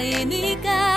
난여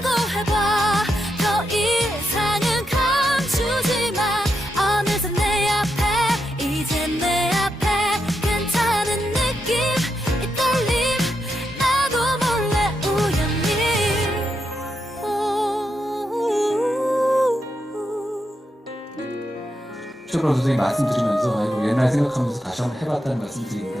최불원 선생님 말씀드리면서 아이고 옛날 생각하면서 다시 한번 해봤다는 말씀드립니다.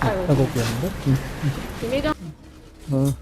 하고 있는데. 어,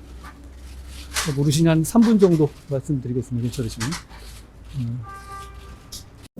모르시니 한 3분 정도 말씀드리겠습니다. 괜찮으시면.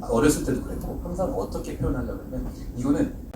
어렸을 때도 그랬고 항상 어떻게 표현하려고 하면 이거는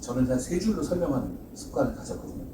저는 한 세 줄로 설명하는 습관을 가졌거든요.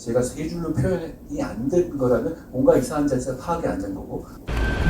제가 세 줄로 표현이 안 된 거라면 뭔가 이상한 자세가 파악이 안 된 거고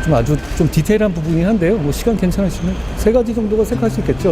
좀 아주 좀 디테일한 부분이긴 한데요. 뭐 시간 괜찮으시면 세 가지 정도가 생각할 수 있겠죠.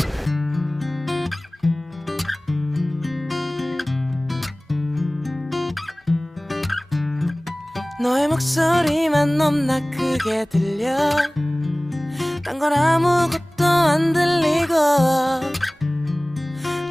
너의 목소리만 넘나 크게 들려 딴 건 아무것도 안 들리고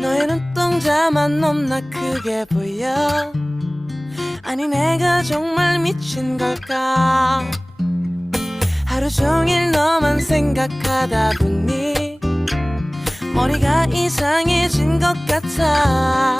너의 눈동자만 넘나 크게 보여 아니 내가 정말 미친 걸까? 하루 종일 너만 생각하다 보니 머리가 이상해진 것 같아.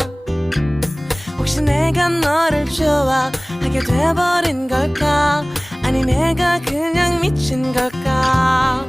혹시 내가 너를 좋아하게 돼버린 걸까? 아니 내가 그냥 미친 걸까?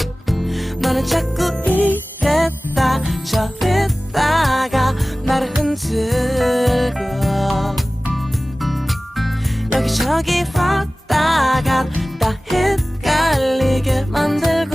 너는 자꾸 이 여기저기 왔다가 다 헷갈리게 만들고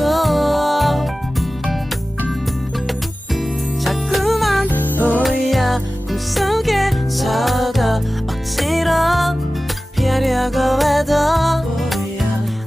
자꾸만 보여 꿈속에 서도 억지로 피하려고 해도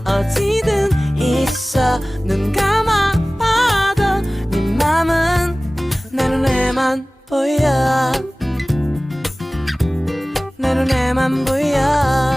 어디든 있어. 눈 감아봐도 네 맘은 내 눈에만 보여. 내 눈에만 보여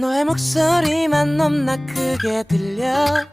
너의 목소리만 넘나 크게 들려.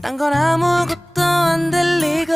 딴 건 아무것도 안 들리고.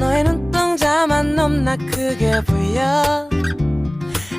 너의 눈동자만 넘나 크게 보여.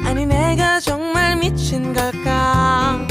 아니 내가 정말 미친 걸까?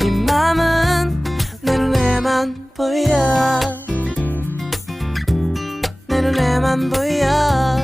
네 맘은 내 눈에만 보여. 내 눈에만 보여.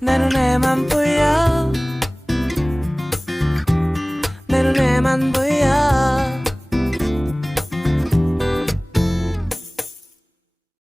내 눈에만 보여 하루에만 보여.